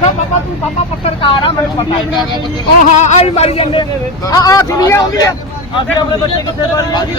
ਸਾ ਪਾਪਾ ਤੂੰ ਪਾਪਾ ਪੱਤਰਕਾਰ ਆ ਮੈਨੂੰ ਪਤਾ ਹੈ ਹਾਂ ਹਾਂ ਆਈ ਮਾਰੀ ਜਾਂਦੇ ਆ ਆ ਦੁਨੀਆ ਆਉਂਦੀ ਆ ਅਸੀਂ ਆਪਣੇ ਬੱਚੇ ਕਿੱਥੇ ਮਾਰੀ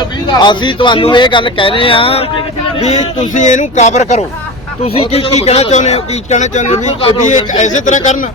ਅਸੀਂ ਤੁਹਾਨੂੰ ਇਹ ਗੱਲ ਕਹਿੰਦੇ ਆ ਵੀ ਤੁਸੀਂ ਇਹਨੂੰ ਕਵਰ ਕਰੋ। ਤੁਸੀਂ ਕੀ ਕੀ ਕਹਿਣਾ ਚਾਹੁੰਦੇ ਹੋ? ਕੀ ਕਹਿਣਾ ਚਾਹੁੰਦੇ ਹੋ ਵੀ ਵੀ ਇਹ ਐਸੇ ਤਰ੍ਹਾਂ ਕਰਨ?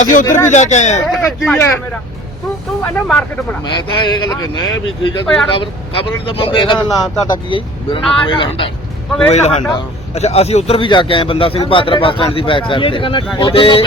ਅਸੀਂ ਉੱਧਰ ਵੀ ਜਾ ਕੇ ਆਏ ਆ ਹੈ। ਤੂੰ ਤੂੰ ਇਹਨੇ ਮਾਰਕੀਟ ਬਣਾ। ਮੈਂ ਤਾਂ ਇਹ ਗੱਲ ਕਹਿੰਦਾ ਵੀ ਠੀਕ ਹੈ ਤੁਸੀਂ ਖਬਰ ਖਬਰ ਦਾ ਇਹਦਾ ਨਾਂ ਤੁਹਾਡਾ ਕੀ ਹੈ? ਮੇਰਾ ਨਾਮ ਕੋਈ ਹੰਡਾ ਕੋਇਲ ਹੰਡ ਅੱਛਾ ਅਸੀਂ ਉੱਧਰ ਵੀ ਜਾ ਕੇ ਆਏ ਬੰਦਾ ਸਿੰਘ ਬਹਾਦਰ ਬੱਸ ਸਟੈਂਡ ਦੀ ਬੈਕ ਸਾਈਡ ਤੇ। ਤੇ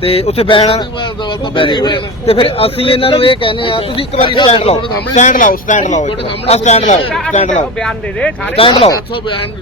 ਤੇ ਉੱਥੇ ਬੈਣ ਤੇ ਫਿਰ ਅਸੀਂ ਇਹਨਾਂ ਨੂੰ ਇਹ ਕਹਿੰਦੇ ਆ ਤੁਸੀਂ ਇੱਕ ਵਾਰੀ ਸਟੈਂਡ ਲਾਓ। ਸਟੈਂਡ ਲਾਓ ਸਟੈਂਡ ਲਾਓ ਆ ਸਟੈਂਡ ਲਾਓ ਸਟੈਂਡ ਲਾਓ। ਬਿਆਨ ਦੇ ਦੇ ਸਾਰੇ ਸਟੈਂਡ ਲਾਓ। 700 ਬਿਆਨ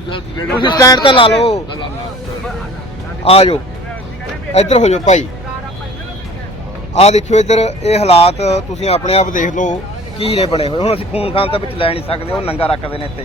ਤੁਸੀਂ ਸਟੈਂਡ ਤਾਂ ਲਾ ਲਓ। ਆ ਜਾਓ। ਇੱਧਰ ਹੋ ਜਾਓ ਭਾਈ। ਆ ਦੇਖਿਓ ਇੱਧਰ ਇਹ ਹਾਲਾਤ ਤੁਸੀਂ ਆਪਣੇ ਆਪ ਦੇਖ ਲਓ। ਕੀ ਨੇ ਬਣੇ ਹੋਏ। ਹੁਣ ਅਸੀਂ ਖੂਨ ਖਾਨ ਤਾਂ ਵਿੱਚ ਲੈ ਨਹੀਂ ਸਕਦੇ ਉਹ ਨੰਗਾ ਰੱਖਦੇ ਨੇ ਇੱਥੇ।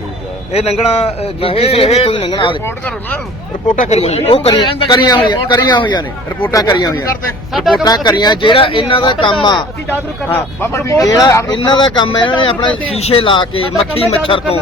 ਇਹ ਨੰਗਣਾ ਜੀ ਕਿਸੇ ਵੀ ਤੋਂ ਨੰਗਣਾ ਰਿਪੋਰਟ ਕਰੋ ਨਾ। ਰਿਪੋਰਟਾਂ ਕਰੀਆਂ ਹੋਈਆਂ, ਉਹ ਕਰੀਆਂ ਕਰੀਆਂ ਹੋਈਆਂ ਕਰੀਆਂ ਹੋਈਆਂ ਨੇ। ਰਿਪੋਰਟਾਂ ਕਰੀਆਂ ਹੋਈਆਂ। ਰਿਪੋਰਟਾਂ ਕਰੀਆਂ ਜਿਹੜਾ ਇਹਨਾਂ ਦਾ ਕੰਮ ਆ। ਜਿਹੜਾ ਇਹਨਾਂ ਦਾ ਕੰਮ ਹੈ ਇਹਨਾਂ ਨੇ ਆਪਣਾ ਸ਼ੀਸ਼ੇ ਲਾ ਕੇ ਮੱਖੀ ਮੱਛਰ ਤੋਂ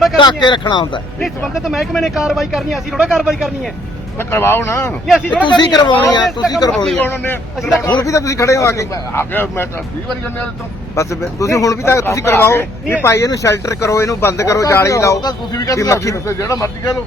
ਢੱਕ ਕੇ ਰੱਖਣਾ ਹੁੰਦਾ। ਨਹੀਂ ਸੰਬੰਧਿਤ ਮਹਿਕਮੇ ਨੇ ਕਾਰਵਾਈ ਕਰਨੀ ਹੈ। ਅਸੀਂ ਥੋੜਾ ਕਾਰਵਾਈ ਕਰਨੀ ਹੈ। ਤਾਂ ਕਰਵਾਓ ਨਾ। ਨਹੀਂ ਅਸੀਂ ਥੋੜ੍ਹਾ ਤੁਸੀਂ। ਕਰਵਾਉਣੀ ਆ, ਤੁਸੀਂ ਕਰਵਾਉਣੀ ਆ। ਕਰਾਉਣੇ ਅਸੀਂ ਤਾਂ ਹੁਣ ਵੀ ਤਾਂ ਤੁਸੀਂ ਖੜੇ ਹੋ ਆ ਕੇ। ਆ ਗਿਆ ਮੈਂ ਤਾਂ 20 ਵਾਰੀ ਜੰਨੇ ਤੋਂ ਬਸ ਫਿਰ ਤੁਸੀਂ ਹੁਣ ਵੀ ਤਾਂ ਤੁਸੀਂ ਕਰਵਾਓ। ਵੀ ਭਾਈ ਇਹਨੂੰ ਸ਼ੈਲਟਰ ਕਰੋ ਇਹਨੂੰ ਬੰਦ ਕਰੋ ਜਾਲੀ ਲਾਓ। ਤੁਸੀਂ ਵੀ ਮੱਖੀ ਮੱਖੀ ਜਿਹੜਾ ਮਰਜ਼ੀ ਕਹਿ ਲਓ।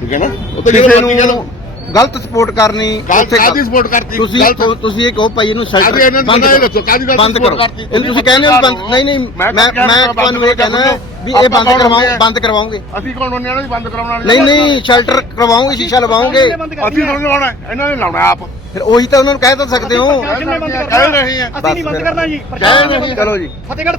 ਠੀਕ ਹੈ ਨਾ? ਉਹ ਤਾਂ ਜਿਹੜਾ ਕਿਸੇ ਮਰਜ਼ੀ ਕਹਿ ਲਓ। ਨੂੰ ਗਲਤ ਸਪੋਰਟ ਕਰਨੀ ਉੱਥੇ ਕਾਦੀ ਸਪੋਰਟ ਕਰਤੀ? ਤੁਸੀਂ ਗਲਤ ਤੁਸੀਂ ਇਹ ਕਹੋ ਭਾਈ ਇਹਨੂੰ ਸ਼ੈਲਟਰ ਇਹਨਾਂ ਨੂੰ ਬੰਦ ਇਹ ਕਰੋ। ਬੰਦ ਕਰਤੀ? ਇਹ ਤੁਸੀਂ ਕਹਿੰਦੇ ਹੋ ਬੰਦ ਨਹੀਂ ਨਹੀਂ ਮੈਂ ਮੈਂ ਮੈਂ ਤੁਹਾਨੂੰ ਇਹ ਕਹਿੰਦਾ ਵੀ ਇਹ ਬੰਦ ਕਰਵਾਓ ਕਰਾਉਂਗੇ। ਬੰਦ ਕਰਵਾਉਂਗੇ ਅਸੀਂ ਕੌਣ ਆ ਨਾ ਜੀ ਬੰਦ ਕਰਾਉਣ ਵਾਲੇ? ਨਹੀਂ ਨਹੀਂ ਸ਼ੈਲਟਰ ਕਰਵਾਉਂਗੇ ਸ਼ੀਸ਼ਾ ਲਵਾਉਂਗੇ ਅਸੀਂ ਤੁਹਾਨੂੰ ਲਾਉਣਾ ਹੈ, ਇਹਨਾਂ ਨੇ ਲਾਉਣਾ ਆਪ। ਫਿਰ ਉਹੀ ਤਾਂ ਉਹਨਾਂ ਨੂੰ ਕਹਿ ਤਾਂ ਸਕਦੇ ਹੋ। ਪ੍ਰਸ਼ਾਸਨ ਨੇ ਬੰਦ ਕਹਿ ਕਰਨਾ ਰਹੇ ਆ ਅਸੀਂ ਨਹੀਂ ਬੰਦ ਕਰਨਾ ਜੀ। ਪ੍ਰਸ਼ਾਸਨ ਨੇ ਬੰਦ ਚਲੋ ਜੀ। ਫਤਿਹਗੜ੍ਹ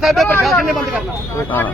ਸਾਹਿਬ ਦੇ ਪ੍ਰਸ਼ਾਸਨ ਨੇ ਬੰਦ ਕਰਨਾ। ਹਾਂ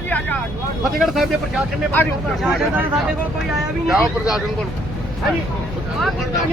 ਫਤਿਹਗੜ੍ਹ ਸਾਹਿਬ ਦੇ ਪ੍ਰਸ਼ਾਸਨ ਨੇ ਬੰਦ ਕਰਨਾ। ਸਾਡੇ ਕੋਲ ਕੋਈ ਆਇਆ ਵੀ ਜਾਓ ਪ੍ਰਸ਼ਾਸਨ ਕੋਲ। ਹਾਂਜੀ।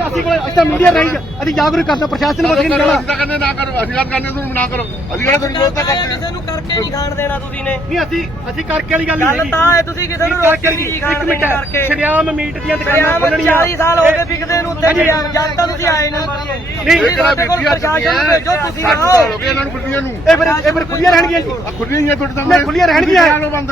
ਅਸੀਂ ਕੋਲ ਅਸੀਂ ਮੀਡੀਆ ਰਹੀ ਅਸੀਂ ਜਾਗਰੂਕ ਕਰਨਾ। ਪ੍ਰਸ਼ਾਸਨ ਨੂੰ ਅਸੀਂ ਤਾਂ ਕਹਿੰਦੇ ਨਾ ਕਰੋ। ਅਸੀਂ ਗੱਲ ਕਰਦੇ ਤੁਹਾਨੂੰ ਨਾ ਕਰੋ। ਅਸੀਂ ਕਹਿੰਦੇ ਤੁਹਾਨੂੰ ਵਿਰੋਧ ਤਾਂ ਕਰਦੇ ਕਿਸੇ ਨੂੰ ਕਰਕੇ ਨਹੀਂ ਖਾਣ ਦੇਣਾ ਤੁਸੀਂ ਨੇ? ਨਹੀਂ ਅਸੀਂ ਅਸੀਂ ਕਰਕੇ ਵਾਲੀ ਗੱਲ ਗੱਲ ਨਹੀਂ। ਤਾਂ ਹੈ ਤੁਸੀਂ ਕਿਸੇ ਨੂੰ ਰੋਕ ਕੇ ਨਹੀਂ ਖਾਣ ਇੱਕ ਦੇਣਾ ਮਿੰਟ ਕਰਕੇ। ਸ਼ਰਿਆਮ ਮੀਟ ਦੀਆਂ ਦੁਕਾਨਾਂ ਸ਼ਰਿਆਮ ਖੋਲਣੀਆਂ 40 ਸਾਲ ਹੋ ਗਏ ਵਿਕਦੇ ਨੂੰ ਉੱਥੇ ਜਦ ਤੱਕ ਤੁਸੀਂ ਆਏ ਨਹੀਂ, ਤੁਸੀਂ ਸਾਡੇ ਕੋਲ ਪ੍ਰਸ਼ਾਸਨ ਨੂੰ ਭੇਜੋ ਤੁਸੀਂ ਨਾ ਆਓ। ਇਹਨਾਂ ਨੂੰ ਖੁੱਲੀਆਂ ਨੂੰ। ਇਹ ਫਿਰ ਇਹ ਫਿਰ ਖੁੱਲੀਆਂ ਰਹਿਣਗੀਆਂ ਜੀ। ਆ ਖੁੱਲੀਆਂ ਹੀ ਆ ਤੁਹਾਡੇ ਸਾਹਮਣੇ। ਖੁੱਲੀਆਂ ਰਹਿਣਗੀਆਂ। ਕਰਾ ਲਓ ਬੰਦ।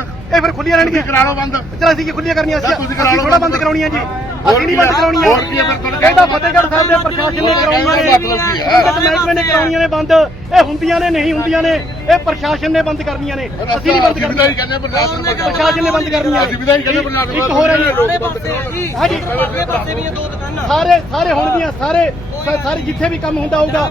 ਇਹ ਫਿਰ ਖੁੱਲੀਆਂ ਰਹਿਣਗੀਆਂ। ਕਰਾ ਲਓ ਬੰਦ। ਚਲ ਅਸੀਂ ਕੀ ਖੁੱਲੀਆਂ ਕਰਨੀਆਂ? ਅਸੀਂ ਤੁਸੀਂ ਕਰਾ ਅਸੀਂ ਲਓ ਥੋੜਾ ਬੰਦ ਕਰਾਉਣੀਆਂ ਜੀ। ਅਸੀਂ ਨਹੀਂ ਕੀ ਬੰਦ ਹੈ? ਕਰਾਉਣੀਆਂ ਹੋਰ ਕੀ ਹੈ ਫਿਰ ਤੁਹਾਨੂੰ? ਕਹਿੰਦਾ ਫਤਿਹਗੜ੍ਹ ਸਾਹਿਬ ਦੇ ਪ੍ਰਸ਼ਾਸਨ ਨੇ ਕਰਾਉਣੀਆਂ ਨੇ। ਮਤਲਬ ਕੀ ਹੈ? ਸੰਬੰਧਿਤ ਮਹਿਕਮੇ ਨੇ ਕਰਾਉਣੀਆਂ ਨੇ ਬੰਦ। ਇਹ ਹੁੰਦੀਆਂ ਨੇ ਨਹੀਂ ਹੁੰਦੀਆਂ ਨੇ ਇਹ ਪ੍ਰਸ਼ਾਸਨ ਨੇ ਬੰਦ ਕਰਨੀਆਂ ਨੇ। ਅਸੀਂ ਨਹੀਂ ਬੰਦ ਅਸੀਂ ਕਰਨੀਆਂ। ਕਹਿੰਦੇ ਪ੍ਰਸ਼ਾਸਨ ਕੋਲ ਪ੍ਰਸ਼ਾਸਨ ਨੇ ਬੰਦ ਕਰਨੀਆਂ ਅਸੀਂ ਵੀ ਤਾਂ ਹੀ ਕਹਿੰਦੇ ਪ੍ਰਸ਼ਾਸਨ ਇੱਕ ਹੋਰ ਹੈ ਜੀ ਸਾਰੇ ਪਾਸੇ ਜੀ। ਸਾਰੇ ਪਾਸੇ ਵੀ ਇਹ ਦੋ ਦੁਕਾਨਾਂ। ਸਾਰੇ ਸਾਰੇ ਹੋਣਗੀਆਂ ਸਾਰੇ। ਸਾਰੇ ਜਿੱਥੇ ਵੀ ਕੰਮ ਹੁੰਦਾ ਹੋਊਗਾ।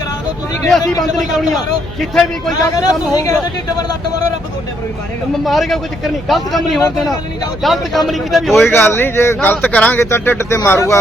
ਕਰਾ ਦਿਓ ਤੁਸੀਂ ਨਹੀਂ ਅਸੀਂ ਬੰਦ ਨਹੀਂ ਕਰਾਉਣੀਆਂ ਜਿੱਥੇ ਵੀ ਕੋਈ ਗਲਤ ਕੰਮ ਹੋਊਗਾ। ਕਹਿੰਦੇ ਢਿੱਡ ਵੱਲ ਲੱਤ ਮਾਰੋ ਰੱਬ ਤੁਹਾਡੇ ਪਰ ਵੀ ਮਾਰੇਗਾ। ਕੋਈ ਚੱਕਰ ਨਹੀਂ। ਗਲਤ ਕੰਮ ਨਹੀਂ ਹੋਣ ਦੇਣਾ। ਗਲਤ ਕੰਮ ਨਹੀਂ ਕਿਤੇ ਵੀ ਕੋਈ। ਗੱਲ ਨਹੀਂ ਜੇ। ਗਲਤ ਕਰਾਂਗੇ ਤਾਂ ਢਿੱਡ ਤੇ ਮਾਰੂਗਾ।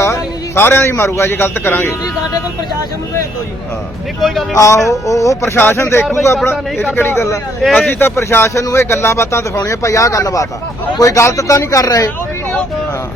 ਸਾਰਿਆਂ ਦੀ ਮਾਰੂਗਾ ਜੇ ਗਲਤ ਕਰਾਂਗੇ। ਸਾਡੇ ਕੋਲ ਪ੍ਰਸ਼ਾਸਨ ਨੂੰ ਭੇਜ ਦਿਓ ਜੀ। ਹਾਂ। ਨਹੀਂ ਕੋਈ ਗੱਲ ਨਹੀਂ। ਆਹੋ ਉਹ ਉਹ ਪ੍ਰਸ਼ਾਸਨ ਦੇਖੂਗਾ ਆਪਣਾ ਇਹ ਕਿਹੜੀ ਗੱਲ ਆ? ਅਸੀਂ ਤਾਂ ਪ੍ਰਸ਼ਾਸਨ ਨੂੰ ਇਹ ਗੱਲਾਂ ਬਾਤਾਂ ਦਿਖਾਉਣੀਆਂ ਭਾਈ ਆਹ ਗੱਲ ਬਾਤ ਆ। ਕੋਈ ਗਲਤ ਤਾਂ ਨਹੀਂ ਕਰ ਰਹੇ। ਹਾਂ।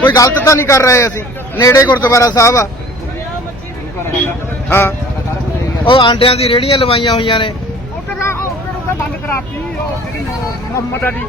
ਕੋਈ ਗਲਤ ਤਾਂ ਨਹੀਂ ਕਰ ਰਹੇ ਅਸੀਂ। ਨੇੜੇ ਗੁਰਦੁਆਰਾ ਸਾਹਿਬ ਆ। ਹਾਂ। ਉਹ ਆਂਡਿਆਂ ਦੀ ਰੇੜੀਆਂ ਲਵਾਈਆਂ ਹੋਈਆਂ ਨੇ। ਉਧਰ ਨਾ ਉਧਰ ਉਹਦਾ ਬੰਦ ਕਰਾਤੀ ਉਹ ਜਿਹੜੀ ਮੁਹੰਮਦ ਅਲੀ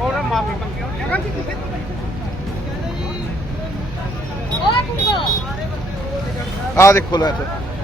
ਉਹਨੇ ਮਾਫੀ ਮੰਗੀ। ਉਹ ਜਗ੍ਹਾ ਦੀ ਆਹ ਦੇਖੋ ਲੈ।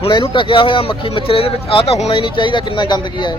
ਹੁਣ ਇਹਨੂੰ ਟਕਿਆ ਹੋਇਆ ਮੱਖੀ ਮੱਛਰ ਇਹਦੇ ਵਿੱਚ ਆ ਤਾਂ ਹੋਣਾ ਹੀ ਨਹੀਂ ਚਾਹੀਦਾ ਕਿੰਨਾ ਗੰਦਗੀ ਆ ਇਹ।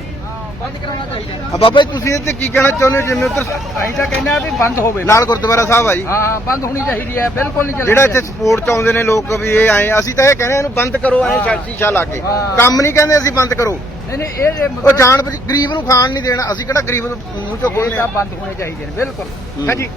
ਬੰਦ ਕਰਾਉਣਾ ਚਾਹੀਦਾ ਆ ਬਾਬਾ ਜੀ ਤੁਸੀਂ ਇਹ ਤੇ ਕੀ ਕਹਿਣਾ ਚਾਹੁੰਦੇ ਹੋ? ਜਿਵੇਂ ਉੱਧਰ ਅਸੀਂ ਤਾਂ ਕਹਿੰਦੇ ਆ ਵੀ ਬੰਦ ਹੋਵੇ। ਨਾਲ ਗੁਰਦੁਆਰਾ ਸਾਹਿਬ ਆ ਜੀ। ਹਾਂ ਬੰਦ ਹੋਣੀ ਚਾਹੀਦੀ ਹੈ ਬਿਲਕੁਲ ਨਹੀਂ ਚੱਲਣੀ ਜਿਹੜਾ ਇੱਥੇ ਸਪੋਰਟ ਚ ਆਉਂਦੇ ਨੇ ਲੋਕ ਵੀ ਇਹ ਆਏ ਅਸੀਂ ਤਾਂ ਇਹ ਕਹਿੰਦੇ ਇਹਨੂੰ ਬੰਦ ਕਰੋ ਐ ਸ਼ੀਸ਼ਾ ਲਾ ਕੇ। ਹਾਂ। ਕੰਮ ਨਹੀਂ ਕਹਿੰਦੇ ਅਸੀਂ ਬੰਦ ਕਰੋ। ਨਹੀਂ ਨਹੀਂ ਇਹ ਇਹ ਉਹ ਮਤਲਬ ਜਾਣ ਬੁੱਝ ਗਰੀਬ ਨੂੰ ਖਾਣ ਨਹੀਂ ਦੇਣਾ ਅਸੀਂ ਕਿਹੜਾ ਗਰੀਬ ਨੂੰ ਮੂੰਹ ਚੋਂ ਇਹ ਖੋਲਨੇ ਤਾਂ ਬੰਦ ਹੋਣੇ ਚਾਹੀਦੇ ਨੇ ਬਿਲਕੁਲ। ਹਾਂਜੀ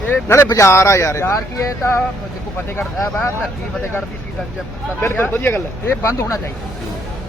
ਇਹ ਨਾਲੇ ਬਾਜ਼ਾਰ ਆ ਯਾਰ ਇਹ ਤਾਂ। ਯਾਰ ਕੀ ਹੈ ਤਾਂ ਦੇਖੋ ਫਤਿਹਗੜ੍ਹ ਸਾਹਿਬ ਆ ਧਰਤੀ ਫਤਿਹਗੜ੍ਹ ਦੀ ਸੀ ਗੱਲ ਬਿਲਕੁਲ ਵਧੀਆ ਗੱਲ ਹੈ। ਇਹ ਬੰਦ ਹੋਣਾ ਚਾਹੀਦਾ।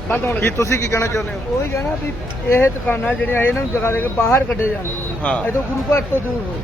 ਬੰਦ ਹੋਣ ਕੀ ਤੁਸੀਂ ਕੀ ਕਹਿਣਾ ਚਾਹੁੰਦੇ ਹੋ? ਉਹੀ ਕਹਿਣਾ ਵੀ ਇਹ ਦੁਕਾਨਾਂ ਜਿਹੜੀਆਂ ਇਹਨਾਂ ਨੂੰ ਜਗ੍ਹਾ ਦੇ ਕੇ ਬਾਹਰ ਕੱਢੇ ਜਾਣ। ਹਾਂ। ਇਦੋਂ ਗੁਰੂ ਘਰ ਤੋਂ ਦੂਰ ਹੋ।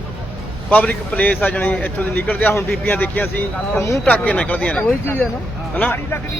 ਪਬਲਿਕ ਪਲੇਸ ਆ ਜਣੀ ਇੱਥੋਂ ਦੀ ਨਿਕਲਦੇ ਆ ਹੁਣ ਬੀਬੀਆਂ ਦੇਖੀਆਂ ਸੀ ਉਹ ਮੂੰਹ ਢੱਕ ਕੇ ਨਿਕਲਦੀਆਂ ਨੇ। ਉਹੀ ਚੀਜ਼ ਹੈ ਨਾ। ਹਨਾ?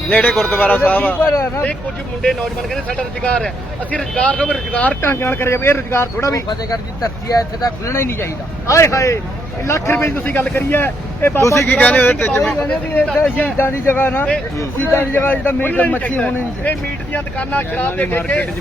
ਨੇੜੇ ਗੁਰਦੁਆਰਾ ਸਾਹਿਬ ਆ। ਇਹ ਕੁਝ ਮੁੰਡੇ ਨੌਜਵਾਨ ਕਹਿੰਦੇ ਸਾਡਾ ਰੁਜ਼ਗਾਰ ਹੈ। ਅਸੀਂ ਰੁਜ਼ਗਾਰ ਨੂੰ ਰੁਜ਼ਗਾਰ ਢੰਗ ਨਾਲ ਕਰਿਆ ਜਾਵੇ ਇਹ ਰੁਜ਼ਗਾਰ ਥੋੜਾ ਵੀ ਫਤਿਹਗੜ੍ਹ ਦੀ ਧਰਤੀ ਆ ਇੱਥੇ ਤਾਂ ਖੁੱਲਣਾ ਹੀ ਨਹੀਂ ਚਾਹੀਦਾ। ਆਏ ਹਾਏ ਇਹ ਲੱਖ ਰੁਪਏ ਦੀ ਤੁਸੀਂ ਗੱਲ ਕਰੀ ਹੈ। ਇਹ ਬਾਬਾ ਤੁਸੀਂ ਕੀ ਕਹਿੰਦੇ ਹੋ ਤੇ ਜਿਵੇਂ ਸ਼ਹੀਦਾਂ ਦੀ ਜਗ੍ਹਾ ਨਾ ਸ਼ਹੀਦਾਂ ਦੀ ਜਗ੍ਹਾ ਜਿੱਦਾਂ ਮੀਟ ਮੱਛੀ ਹੋਣੀ ਨਹੀਂ ਚਾਹੀਦੀ। ਇਹ ਮੀਟ ਦੀਆਂ ਦੁਕਾਨਾਂ ਸ਼ਰਾਬ ਦੇ ਠੇਕੇ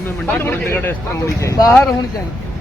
ਬਾਹਰ ਹੋਣੀ ਚਾਹੀਦੀ।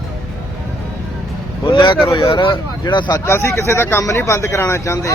ਬੋਲਿਆ ਕਰੋ ਯਾਰ ਜਿਹੜਾ ਸੱਚ ਅਸੀਂ ਕਿਸੇ ਦਾ ਕੰਮ ਨਹੀਂ ਬੰਦ ਕਰਾਉਣਾ ਚਾਹੁੰਦੇ।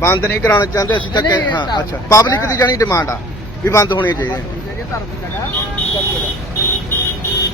ਬੰਦ ਨਹੀਂ ਕਰਾਉਣਾ ਚਾਹੁੰਦੇ ਅਸੀਂ ਤਾਂ ਹਾਂ ਤਾਂ- ਅੱਛਾ। ਪਬਲਿਕ ਦੀ ਜਾਨੀ ਡਿਮਾਂਡ ਆ ਵੀ ਬੰਦ ਹੋਣੀ ਚਾਹੀਦੀ।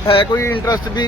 ਹੈ ਕੋਈ ਇੰਟਰਸਟ ਵੀ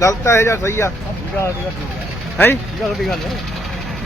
ਗਲਤ ਹੈ ਜਾਂ ਸਹੀ ਆ? ਹੈ?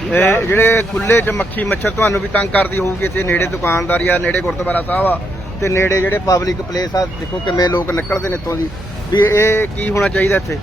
ਇਹ ਜਿਹੜੇ ਖੁੱਲੇ ਚ ਮੱਖੀ ਮੱਛਰ ਤੁਹਾਨੂੰ ਵੀ ਤੰਗ ਕਰਦੀ ਹੋਊਗੀ ਇੱਥੇ ਨੇੜੇ ਦੁਕਾਨਦਾਰੀ ਆ ਨੇੜੇ ਗੁਰਦੁਆਰਾ ਸਾਹਿਬ ਆ ਤੇ ਨੇੜੇ ਜਿਹੜੇ ਪਬਲਿਕ ਪਲੇਸ ਆ ਦੇਖੋ ਕਿਵੇਂ ਲੋਕ ਨਿਕਲਦੇ ਨੇ ਇੱਥੋਂ ਦੀ। ਵੀ ਇਹ ਕੀ ਹੋਣਾ ਚਾਹੀਦਾ ਇੱਥੇ?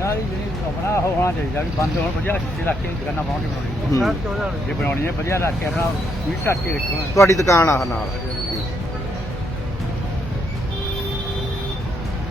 ਯਾਰ ਇਹ ਜਿਹੜੀ ਆਪਣਾ ਉਹ ਹੋਣਾ ਚਾਹੀਦਾ ਵੀ ਬੰਦ ਹੋਣ ਵਧੀਆ ਸ਼ੀਸ਼ੇ ਰੱਖ ਕੇ ਦੁਕਾਨਾਂ ਬਣਾਉਣੀ। ਬਣਾਉਣੀ ਜੇ ਬਣਾਉਣੀ ਹੈ ਵਧੀਆ ਰੱਖ ਕੇ ਆਪਣਾ ਵੀ ਢੱਕ ਕੇ ਰੱਖਣਾ ਤੁਹਾਡੀ ਦੁਕਾਨ ਆ ਨਾਲ।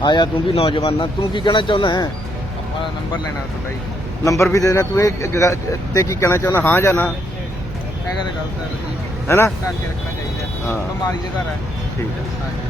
ਆਇਆ ਤੂੰ ਵੀ ਨੌਜਵਾਨ ਆ। ਤੂੰ ਕੀ ਕਹਿਣਾ ਚਾਹੁੰਦਾ ਹੈ? ਆਪਾਂ ਨੰਬਰ ਲੈਣਾ ਤੁਹਾਡਾ ਜੀ। ਨੰਬਰ ਵੀ ਦੇ ਦੇਣਾ। ਤੂੰ ਇਹ ਗ- ਤੇ ਕੀ ਕਹਿਣਾ ਚਾਹੁੰਦਾ ਹਾਂ ਜਾਂ ਨਾ? ਕਹਿੰਦੇ ਗਲਤ ਹੈ ਜੀ। ਹੈਨਾ? ਢੱਕ ਕੇ ਰੱਖਣਾ ਚਾਹੀਦਾ। ਹਾਂ। ਬਿਮਾਰੀ ਦੇ ਘਰ ਹੈ। ਠੀਕ ਹੈ। ਹਾਂਜੀ।